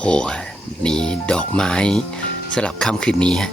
โอ้นี่ดอกไม้สลับค่ำคืนนี้ฮะ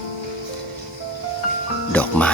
ดอกไม้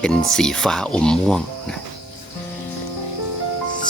เป็นสีฟ้าอมม่วงนะ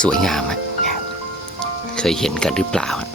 สวยงามฮะเนี่ยเคยเห็นกันหรือเปล่าฮะ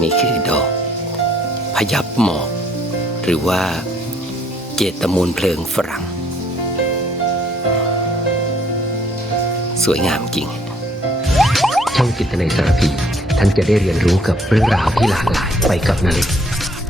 นี่คือดอก พยับหมอก หรือว่าเจตมูลเพลิงฝรั่ง สวยงามจริง จิตนายสารพีท่านจะได้เรียนรู้กับเรื่องราวที่หลากหลายไปกับนาเล็ก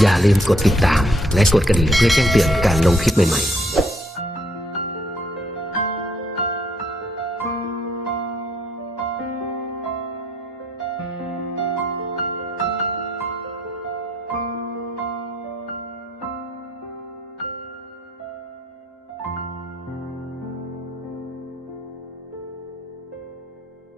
อย่าลืมกดติดตาม และกดกระดิ่งเพื่อแจ้งเตือนการลงคลิปใหม่ๆ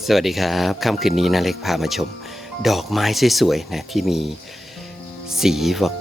สวัสดีครับค่ำคืนนี้นาเล็กพามาชม ดอกไม้สวยๆนะที่มีสีแบบ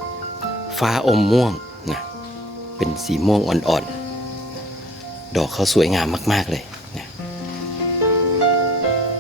ฟ้าอมม่วงนะเป็นสีม่วงอ่อนๆ ดอกเขาสวยงามมากๆเลยนะ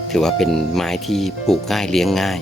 ถือว่าเป็นไม้ที่ปลูกง่ายเลี้ยงง่าย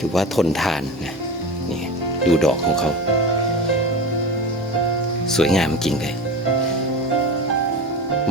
ถือว่าทนทานนะนี่ดูดอกของเขา สวยงามจริงเลย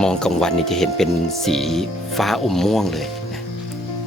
มองกลางวันนี่จะเห็นเป็นสีฟ้าอมม่วงเลยนะ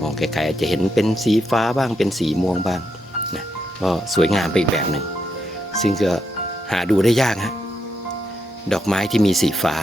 มองไกลๆอาจจะเห็นเป็นสีฟ้าบ้างเป็นสีม่วงบ้างนะก็สวยงามไปอีกแบบหนึ่งซึ่งก็หาดูได้ยากฮะดอกไม้ที่มีสีฟ้า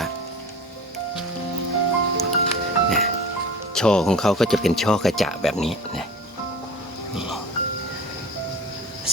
นะช่อของเขาก็จะเป็นช่อกระจะแบบนี้นะนี่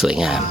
สวยงาม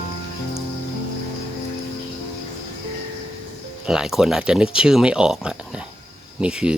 หลายคนอาจจะนึกชื่อไม่ออกอะนะ นี่คือ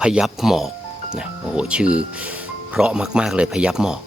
พยับหมอกนะโอ้โหชื่อเพราะมากๆเลยพยับหมอก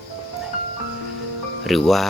หรือว่า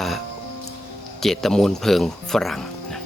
เจตมูลเพลิงฝรั่งนะ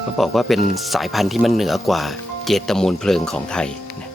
เขาบอกว่าเป็นสายพันธุ์ที่มันเหนือกว่าเจตมูลเพลิงของไทยนะ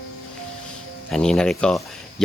อันนี้นะก็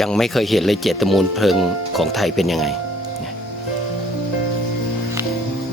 ยังไม่เคยเห็นเลยเจตมูลเพลิงของไทยเป็นยังไงนะ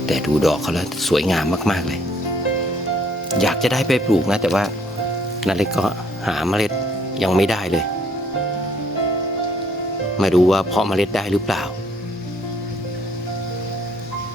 แต่ดูดอกเขาแล้วสวยงามมาก ๆเลย อยากจะได้ไปปลูกนะ แต่ว่านาเล็กก็ หาเมล็ดยังไม่ได้เลย ไม่รู้ว่าเพาะเมล็ดได้หรือเปล่า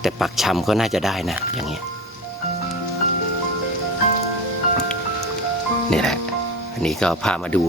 แต่ปักชำก็น่าจะได้นะ อย่างเงี้ยนี่แหละ อันนี้ก็พามาดู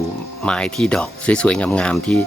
ไม้ที่ดอกสวยๆ งามๆ ที่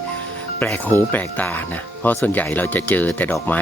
แปลกหูแปลกตานะ เพราะส่วนใหญ่เราจะเจอแต่ดอกไม้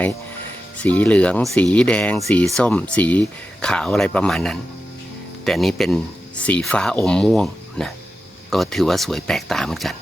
สีเหลือง สีแดง สีส้ม สีขาวอะไรประมาณนั้น แต่นี้เป็นสีฟ้าอมม่วง ก็ถือว่าสวยแปลกตาเหมือนกัน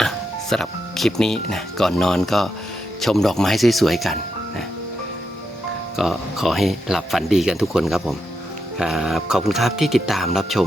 อะสำหรับคลิปนี้นะก่อนนอนก็ชมดอกไม้สวยๆกันนะก็ขอให้หลับฝันดีกันทุกคนครับผมครับขอบคุณครับที่ติดตามรับชม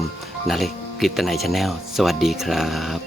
นาเล็กกิตนายชาแนลสวัสดีครับ